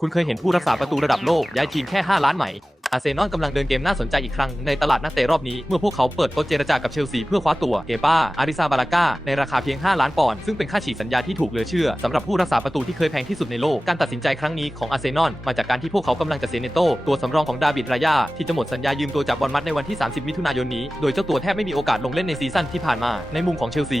คุณเคยเห็นผู้รักษาประตูระดับโลกย้ายทีมแค่ 5 ล้านไหม อาร์เซนอลกำลังเดินเกมน่าสนใจอีกครั้งในตลาดนักเตะรอบนี้ เมื่อพวกเขาเปิดโต๊ะเจรจากับเชลซีเพื่อคว้าตัวเกป้าอาริซาบาลาก้าในราคาเพียง 5 ล้านปอนด์ซึ่งเป็นค่าฉีกสัญญาที่ถูกเหลือเชื่อสำหรับผู้รักษาประตูที่เคยแพงที่สุดในโลก การตัดสินใจครั้งนี้ของอาร์เซนอลมาจากการที่พวกเขากำลังจะเสียเนโตตัวสำรองของดาวิดรายาที่จะหมดสัญญายืมตัวจากบอลมัดในวันที่ 30 มิถุนายนนี้ โดยเจ้าตัวแทบไม่มีโอกาสลงเล่นในซีซั่นที่ผ่านมา ในมุมของเชลซี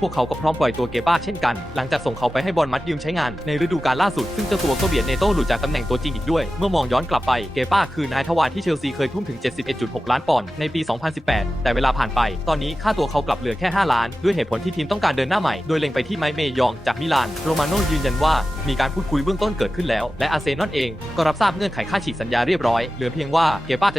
พวกเขาก็พร้อมปล่อยตัวเกป้าเช่นกัน หลังจากส่งเขาไปให้บอลมัดยืมใช้งานในฤดูกาลล่าสุด ซึ่งเจ้าตัวก็เบียดเนโตหลุดจากตำแหน่งตัวจริงอีกด้วย เมื่อมองย้อนกลับไป เกป้าคือนายทวารที่เชลซีเคยทุ่มถึง 71.6 ล้านปอนด์ในปี 2018 แต่เวลาผ่านไป ตอนนี้ค่าตัวเขากลับเหลือแค่ 5 ล้าน ด้วยเหตุผลที่ทีมต้องการเดินหน้าใหม่ โดยเล็งไปที่ไมค์เมยองจากมิลาน โรมาโนยืนยันว่ามีการพูดคุยเบื้องต้นเกิดขึ้นแล้ว และอาเซนอลเองก็รับทราบเงื่อนไขค่าฉีกสัญญาเรียบร้อย เหลือเพียงว่าเกป้าจ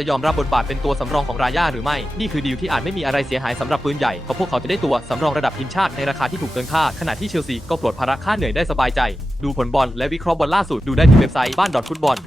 ะยอมรับบทบาทเป็นตัวสำรองของรายาหรือไม่ นี่คือดีลที่อาจไม่มีอะไรเสียหายสำหรับปืนใหญ่เพราะพวกเขาจะได้ตัวสำรองระดับทีมชาติในราคาที่ถูกเกินคาดขณะที่เชลซีก็ปลดภาระค่าเหนื่อยได้สบายใจ ดูผลบอลและวิเคราะห์บอลล่าสุดดูได้ที่เว็บไซต์บ้านดอทฟุตบอล